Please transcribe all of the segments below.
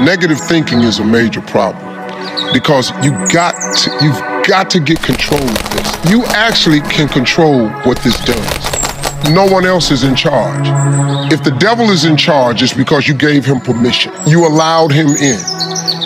negative thinking is a major problem because you got to, you've got to get control of this. You actually can control what this does. No one else is in charge. If the devil is in charge, it's because you gave him permission. You allowed him in.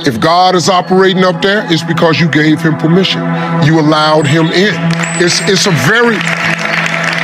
If God is operating up there, it's because you gave him permission. You allowed him in. It's, it's a very,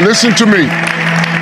listen to me,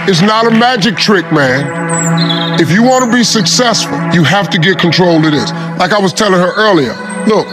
it's not a magic trick, man. If you want to be successful, you have to get control of this. Like I was telling her earlier, look,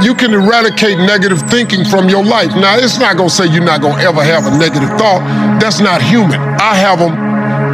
you can eradicate negative thinking from your life. Now, it's not going to say you're not going to ever have a negative thought. That's not human. I have them,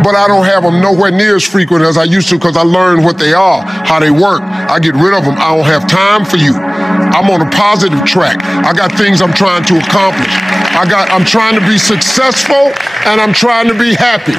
but I don't have them nowhere near as frequent as I used to because I learned what they are, how they work. I get rid of them. I don't have time for you. I'm on a positive track. I got things I'm trying to accomplish. I got I'm trying to be successful and I'm trying to be happy.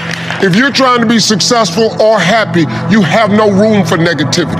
If you're trying to be successful or happy, you have no room for negativity.